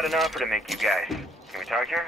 got an offer to make you guys. Can we talk here?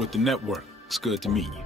With the network. It's good to meet you.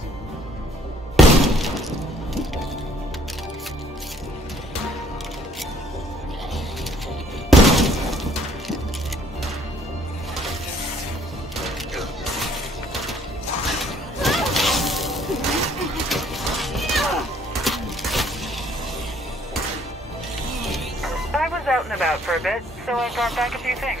A bit, so I brought back a few things.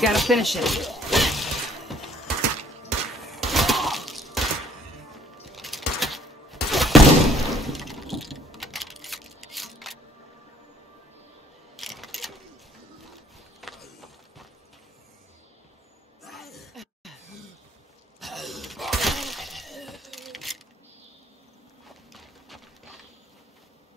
Gotta finish it.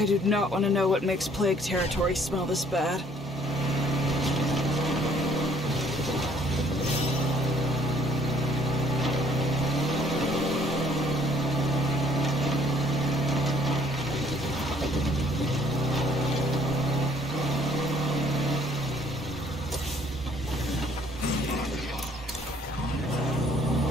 I do not want to know what makes plague territory smell this bad.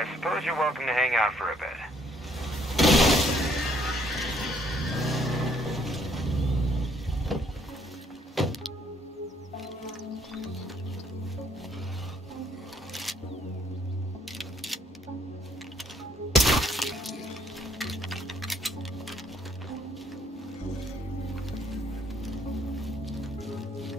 I suppose you're welcome to hang out for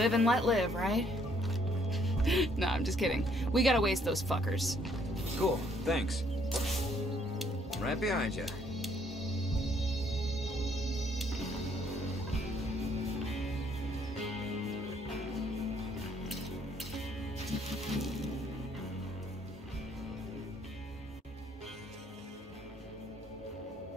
Live and let live, right? no, I'm just kidding. We gotta waste those fuckers. Cool, thanks. Right behind you.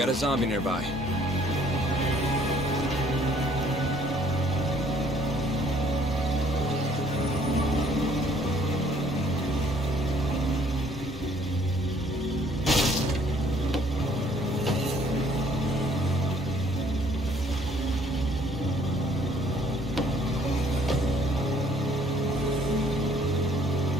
Got a zombie nearby.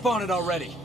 Step on it already!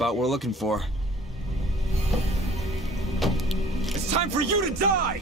Spot we're looking for. It's time for you to die!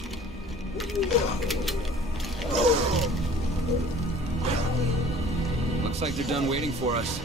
Looks like they're done waiting for us.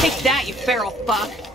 Take that, you feral fuck!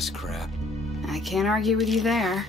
This crap. I can't argue with you there.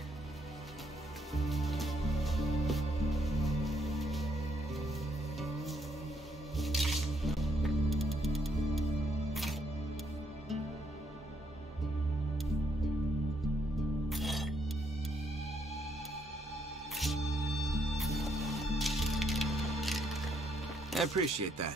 I appreciate that.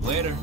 Later.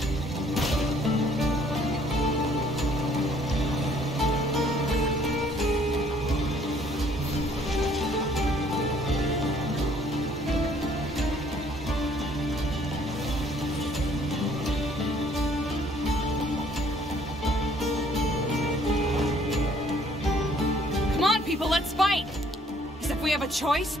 choice.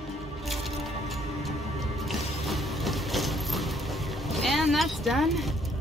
And that's done.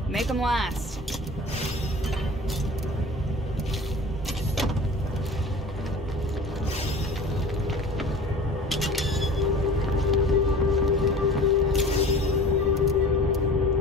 Make them last.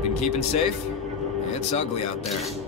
Been keeping safe? It's ugly out there.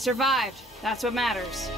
survived. That's what matters.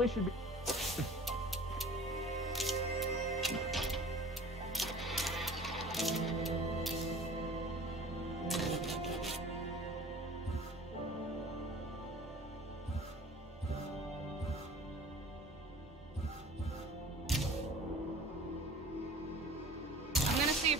really should be.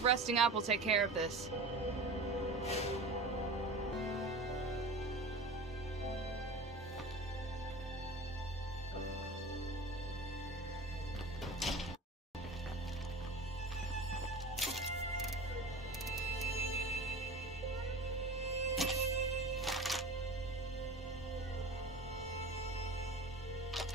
resting up will take care of this.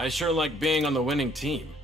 I sure like being on the winning team.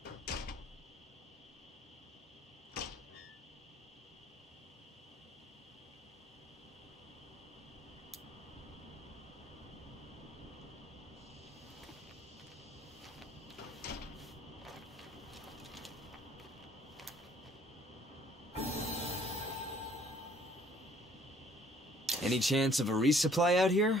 Any chance of a resupply out here?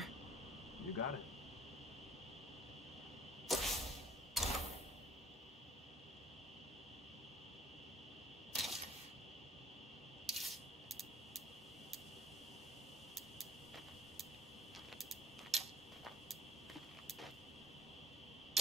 You got it.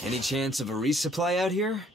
Any chance of a resupply out here?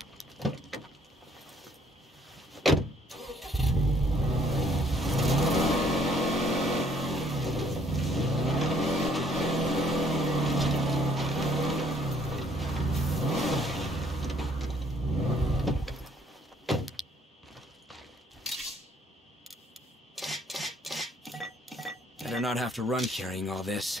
Better not have to run carrying all this.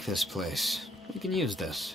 Like this place. We can use this.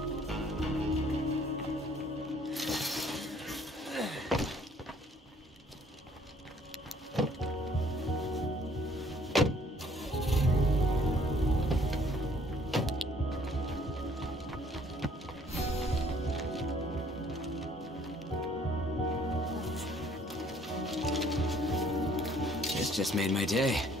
Just made my day.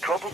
Trouble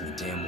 in the damn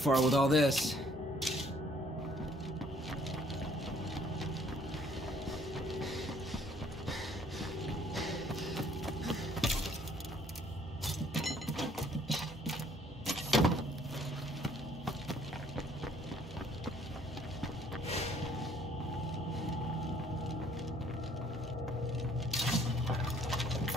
far with all this.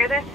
hear this?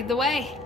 lead the way.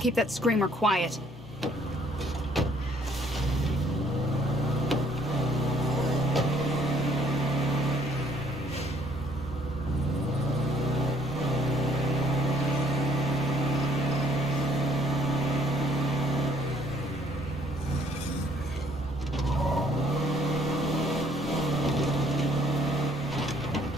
keep that screamer quiet.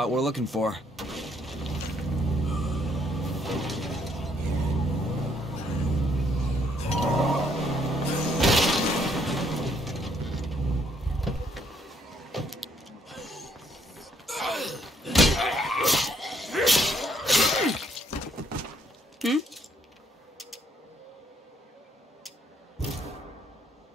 Spot we're looking for.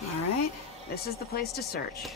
All right, this is the place to search.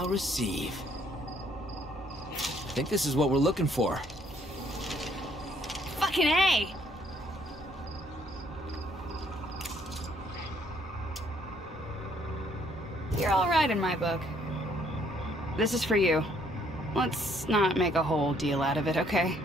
Shall receive. I think this is what we're looking for. Fucking A! You're alright in my book. This is for you. Let's not make a whole deal out of it, okay?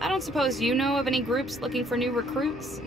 I don't suppose you know of any groups looking for new recruits?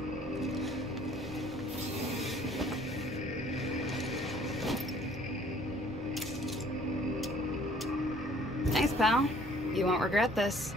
Won't regret this.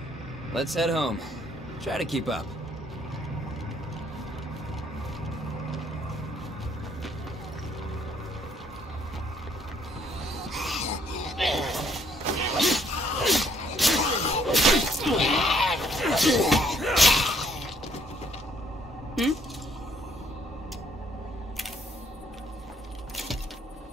Let's head home. Try to keep up.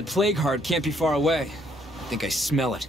That plague heart can't be far away. I think I smell it.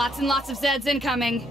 Lots and lots of Zeds incoming.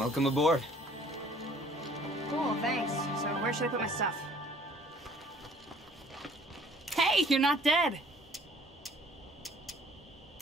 Welcome aboard. Cool, thanks. So where should I put my stuff? Hey, you're not dead.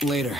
Later.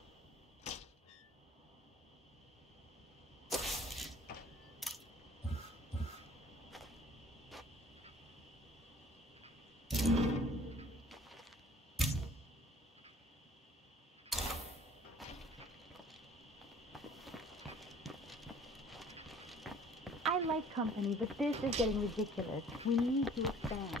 I like company, but this is getting ridiculous. We need to expand.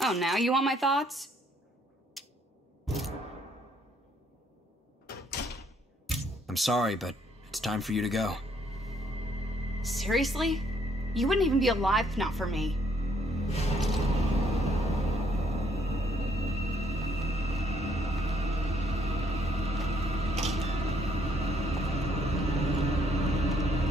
Oh, now you want my thoughts? I'm sorry, but it's time for you to go. Seriously? You wouldn't even be alive if not for me.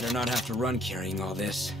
Better not have to run carrying all this.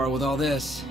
Far with all this.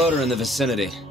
Bloater in the vicinity.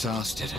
Exhausted.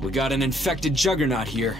We got an infected juggernaut here.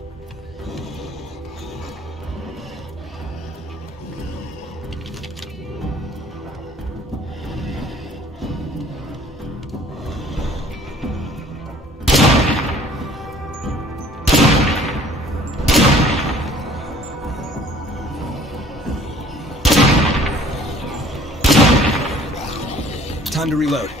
Time to reload.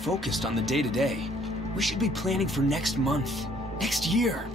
Focused on the day-to-day. We should be planning for next month, next year.